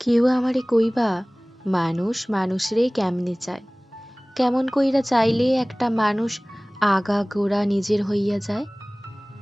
কেউ আমারে কইবা, মানুষ মানুষরে কেমনে চায়? কেমন কইরা চাইলে একটা মানুষ আগা গোড়া নিজের হইয়া যায়?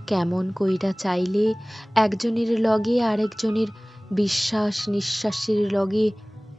কেমন কইরা চাইলে একজনের লগে আরেকজনের বিশ্বাস নিঃশ্বাসের লগে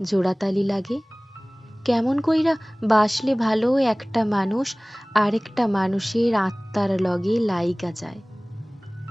জোড়াতালি লাগে? কেমন কইরা বাসলে ভালো একটা মানুষ আরেকটা মানুষের আত্মার লগে লাইগা যায়?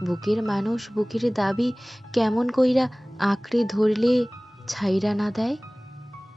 বুকের মানুষ বুকের দাবি কেমন কইরা আঁকড়ে ধরলে ছাইরা না দেয়?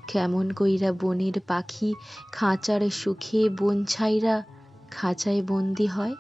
কেমন কইরা বনের পাখি খাঁচার সুখে বন ছাইরা খাঁচায় বন্দি হয়?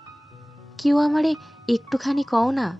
কেউ আমারে একটুখানি কও না,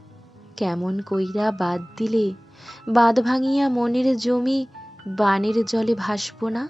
কেমন কইরা বাদ দিলে? বাদ ভাঙিয়া মনের জমি বানের জলে ভাসব না?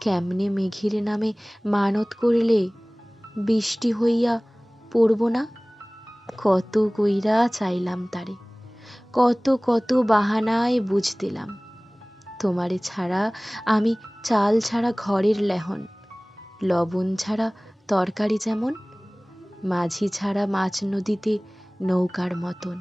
কেমনে মেঘের নামে মানত করলে বৃষ্টি হইয়া পড়ব না? কত কইরা চাইলাম তারে। কত কত বাহানায় বুঝ দিলাম তোমারে ছাড়া আমি চাল ছাড়া ঘরের লেহন, লবণ ছাড়া তরকারি যেমন, মাঝি ছাড়া মাছ নদীতে নৌকার মতন।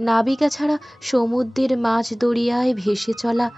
নাবিকা ছাড়া সমুদ্রের মাছ দরিয়ায় ভেসে চলা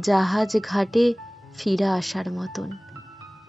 জাহাজ ঘাটে ফিরা আসার মতন।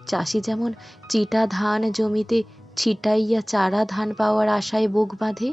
চাষি যেমন চিটা ধান জমিতে ছিটাইয়া চারা ধান পাওয়ার আশায় বুক বাঁধে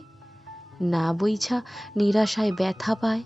না বইছা নিরাশায় ব্যথা পায়।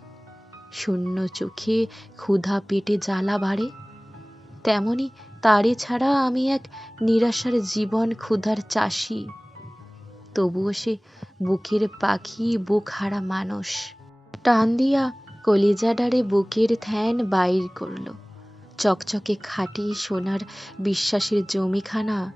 শূন্য চোখে ক্ষুধা পেটে জ্বালা বাড়ে। তেমনি তারে ছাড়া আমি এক নিরাশার জীবন ক্ষুধার চাষি। তবুও সে বুকের পাখি বুক হারা মানুষ। টান দিয়া কলিজাডারে বুকের থ্যান বাইর করল। চকচকে খাঁটি সোনার বিশ্বাসের জমিখানা,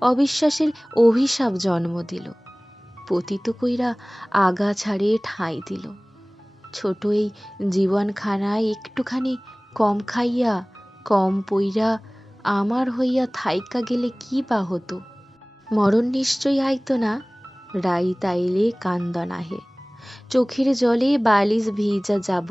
অবিশ্বাসের অভিশাপ জন্ম দিল। পতিত কইরা আগা ছাড়ে ঠাঁই দিল। ছোট এই জীবনখানায় একটুখানি কম খাইয়া, কম পইরা আমার হইয়া থাইকা গেলে কি বা হতো? মরণ নিশ্চয়ই আইত না, রাই তাইলে কান্দন আহে চোখের জলে বালিশ ভিজা যাব।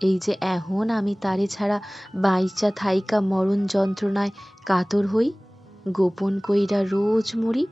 এই যে এখন আমি তারে ছাড়া বাইচা থাইকা মরণ যন্ত্রণায় কাতর হই, গোপন কইরা রোজ মরি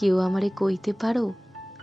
কেউ আমারে কইতে পারো?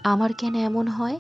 আমার কেন এমন হয়?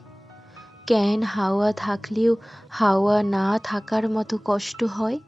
কেন হাওয়া থাকলেও হাওয়া না থাকার মতো কষ্ট হয়?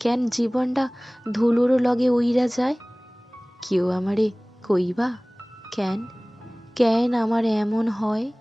কেন জীবনটা ধুলোরও লগে উইরা যায়? কেউ আমারে কইবা? কেন? কেন আমার এমন হয়?